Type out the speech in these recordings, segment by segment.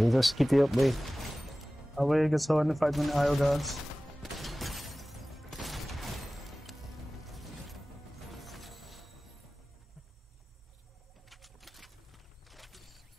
Minsan skip up boy. Away gusto ni fight mo ni Ayo guys.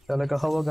Talaga hawag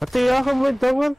Wat je jagen met jongen?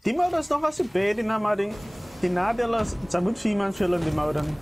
Die is nog als je beter naar maar die, die nadelen, het moet vier vullen die.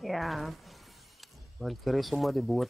Ja. Want ik is zomaar de boot.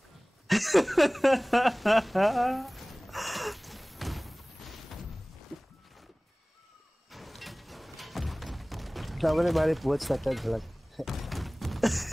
Travel about boot?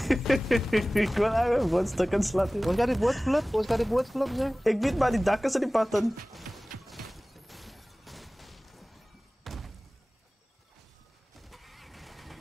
ik wil eigenlijk een woordstukken slaan. Hoe gaat die woordclub? Hoe gaat die woordclub zijn? Ik weet maar die dakken zijn die patten.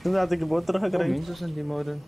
Toen had ik de boot teruggekregen. Oh, mensen in die mode.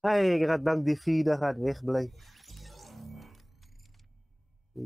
Hey, ik ga dank die vierde gaat weg. He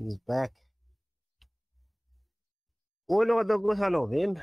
is back. Oh, nog dat ik was hallo win.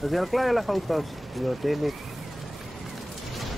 Dat zijn kleine auto's. Dat weet.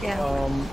Ja. Um,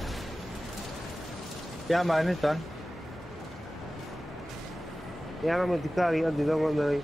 ja, maar niet dan. Ja, maar met die kari, die dan wel mee.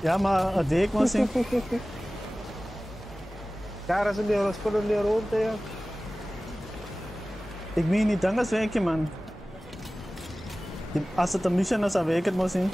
Ja, maar dat deed ik maar zien. Daar is een deel, dat is een rond, ja. Ik meen niet, dan is werkje, man. Als het een mission is, dan weet ik het maar zien.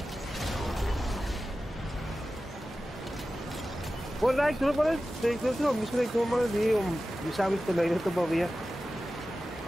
Wala, ito na pala. Ito na, miss na ito pala. Di yung, misamit ko na ito ba biya.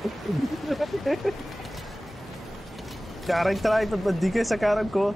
Karang try, ba't di kayo sa karang ko?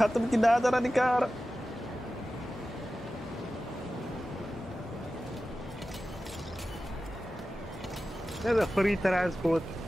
Hatam kinadara ni Kara. Yan na, free transport.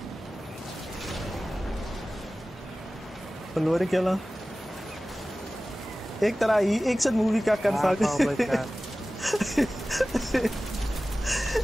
Ik jullie. Ik draai hier, ik zet movie kakken van.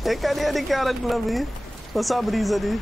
ik kan niet aan die Kara club hier. Wat is Abriza die?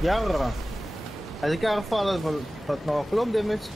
Ja, bro. Als ik haar gevallen had, had nog klop damage.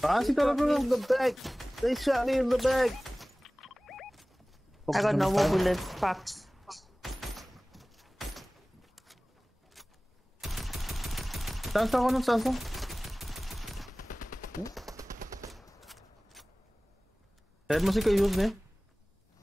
Waar zit dat in the back. They shot me in the back. I got no more bullets. Fuck. Saan staan gewoon nog staan staan? Het moest ik al use nee?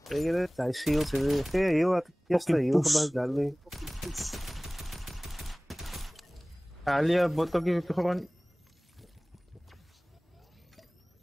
Kaya na, tayo shield sila. Kaya yun, at yes na Fucking yun, puss. kabang galing. Alia, bot ook even gewoon.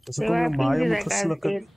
Dus They ik kom were je maaien pinged moet like I geslukken.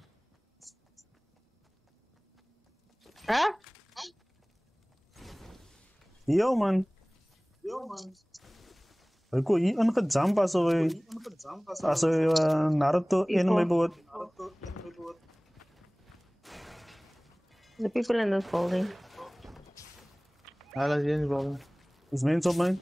Did. Huh? Yo man. Yo man. Ik wil hier ingejump als we als we Naruto in mijn. The people in this building. Laat je niet bouwen. Is mensen op mij?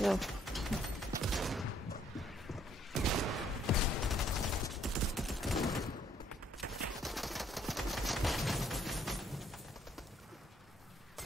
Yeah.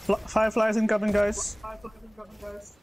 Fl five flies incoming guys. Ja, wat een kak gaat hij in. Ik weet niet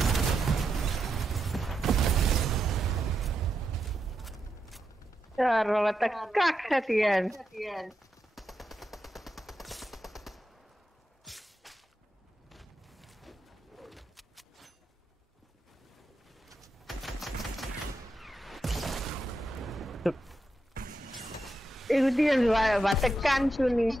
eens wa- wat een kans toen niet.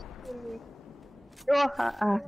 Oh, ah.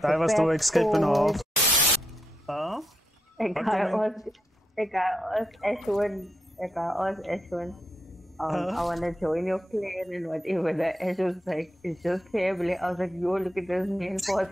Daar was de escape off. Huh? Ik Wat ga doe ons, ik ga ons S1, ik had echt Ashwin, um, huh? I wanna join your clan and whatever. The Ashwin was like, it's just family. I was like, yo, look at this man for. I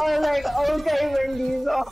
was like, okay, Wendy's all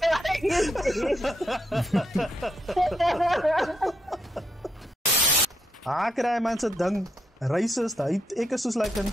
I Hakerij mensen, dan racist. Ik is dus lekker.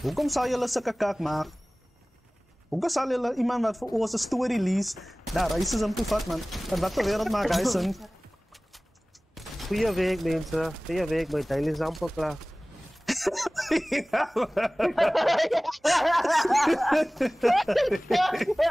Hoekom sal julle sulke kak maak? Ook zal jullie iemand wat voor onze story leest, daar racism toe vat, man. En wat de wereld maakt hij zijn. Goeie week, mensen. Goeie week, mijn tijd is amper klaar. ja,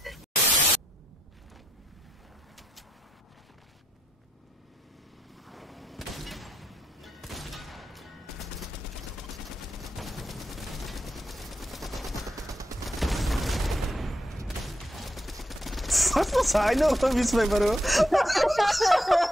Wat was hy nou van wie my bro? Wat was hy?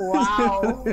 wow.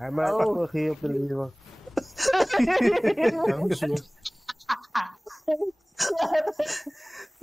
Hy maak Oh. oh. hier op die lewe. Dank so.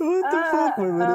What the fuck my bro?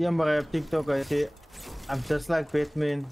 Yeah, but I have TikTok. I say, I'm just like Batman.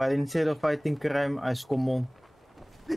But instead of fighting crime, I scommel.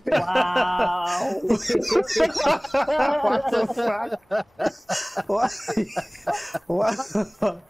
Wow. What the fuck? What? What?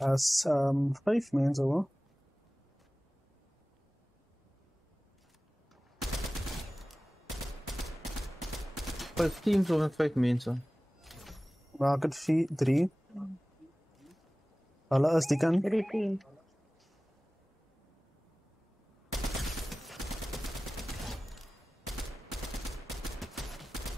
As um vyf mense hoor. Five teams of five mensen. Maak dit 4 3. Hulle is die kan Three teams.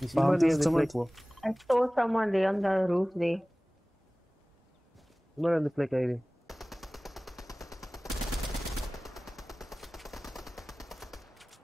Is Waarom iemand hier is in die het plek hoor? I saw someone there on the roof there. Iemand in die plek hier.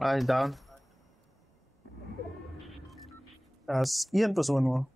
I down. As y empezó de nuevo.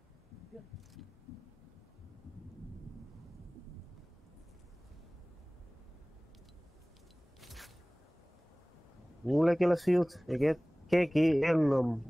Que la siut, que keki elum.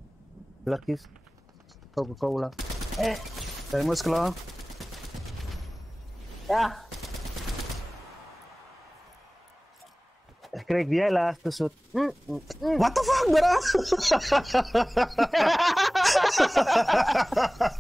Lakis Coca-Cola. Eh. Tenemos claro. Ja. Ik kreeg die laatste soort. What the fuck, bro?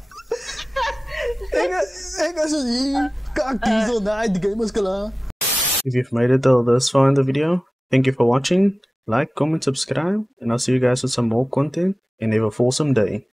If you've made it till this far in the video, thank you for watching. Like, comment, subscribe, and I'll see you guys with some more content and have a awesome day.